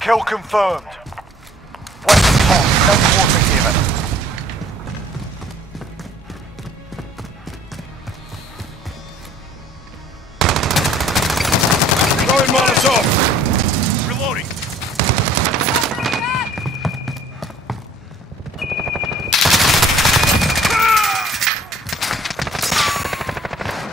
Kill confirmed.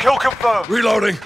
Kill confirmed. Reloading.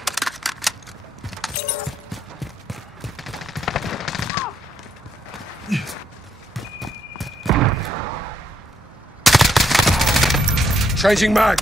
Changing mag.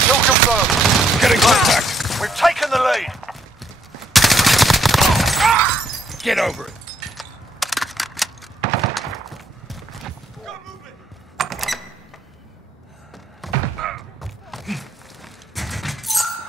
Kill confirmed. Getting contact. We've taken the lead. Get over it.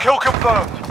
Kill confirmed.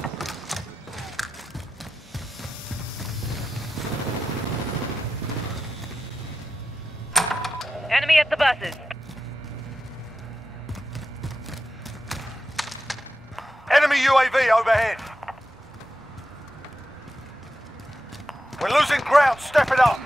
Enemy at the buses. Enemy UAV overhead. We're losing ground. Step it up.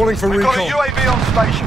Calling for We've got a. UAV on station.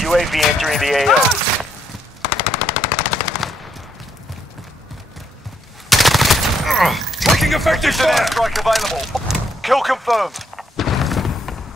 UAV entering the AO. Ah! Taking effective fire. airstrike available. Kill confirmed.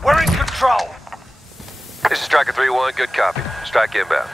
We're in control. This is Striker 3-1, good copy. Strike inbound.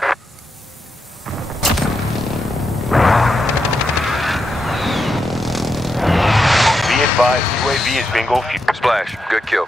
Be advised, UAV is bingo fuel. Splash, good kill.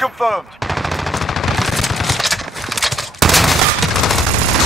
confirmed.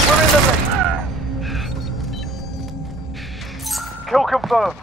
We're in the lead. Kill confirmed.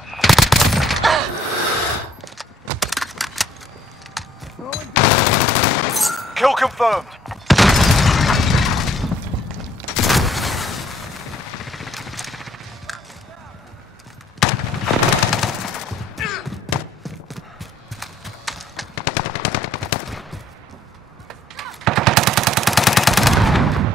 Kill confirmed.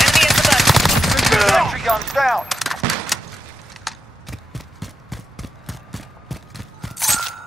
Enemy at the buses. Sentry guns down.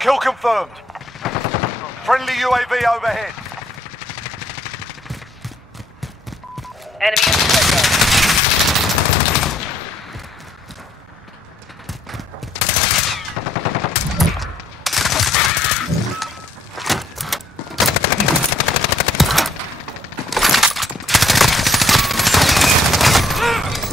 Kill confirmed. Friendly UAV overhead. Enemy the.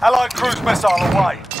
Allied cruise missile away.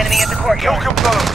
Enemy at the Kill confirmed.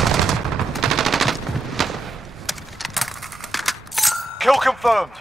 Kill confirmed.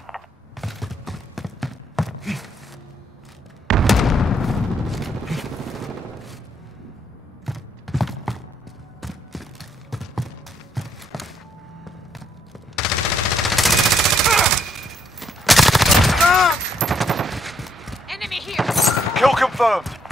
Kill confirmed.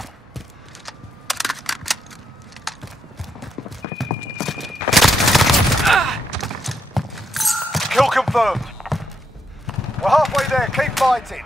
Confirmed. halfway there. Keep fighting.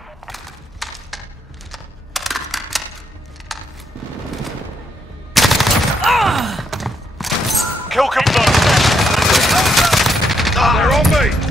Kill confirmed. in They're on me!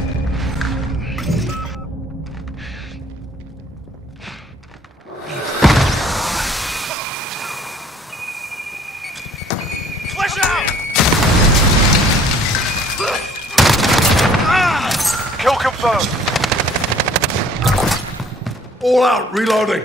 All out, reloading.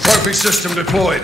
Trophy system deployed.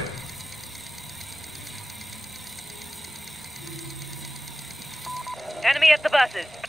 Enemy at the buses.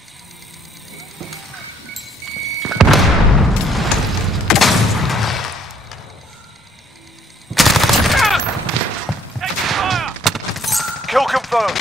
Confirmed.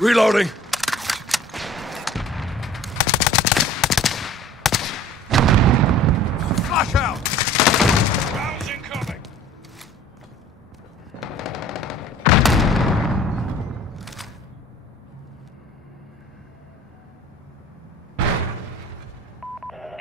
Reloading.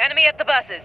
Enemy at the buses.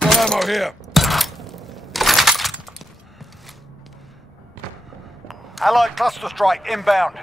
Got ammo here. Allied cluster strike inbound.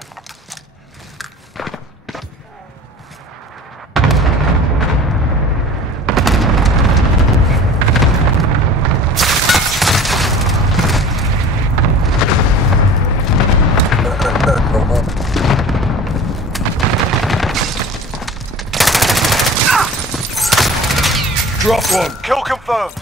Drop one. Kill confirmed.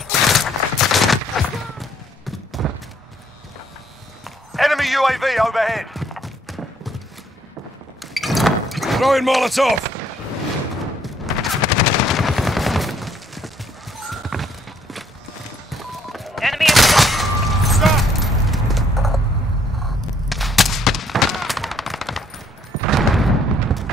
Enemy UAV overhead. Throwing Molotov. Enemy at the buses.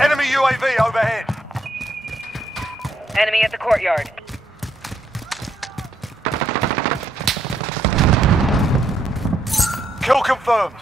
Enemy UAV overhead. Enemy at the courtyard. Kill confirmed.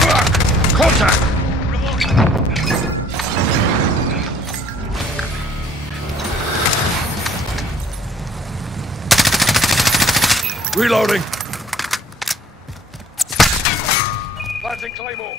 Fuck! Contact! Reloading. Planting Claymore.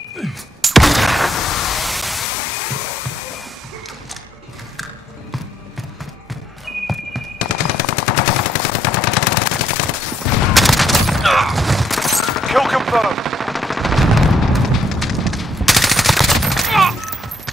Confirmed.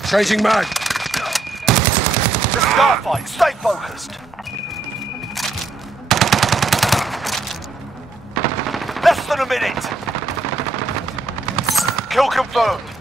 Changing mag. It's starfight. Stay focused. Less than a minute. Kill confirmed.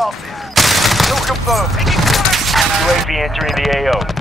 Asses. Kill confirmed. UAV entering the AO.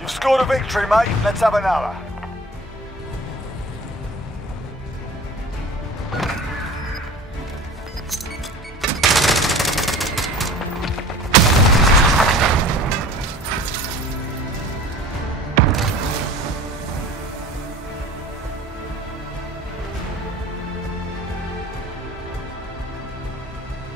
You've scored a victory, mate. Let's have another.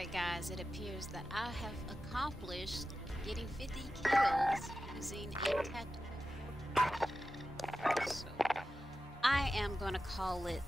Alright guys, it appears that I have accomplished getting 50 kills using a tactical So, I am going to call it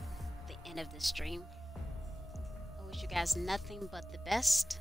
the end of the stream. I wish you guys nothing but the best.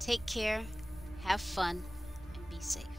Take care, have fun, and be safe.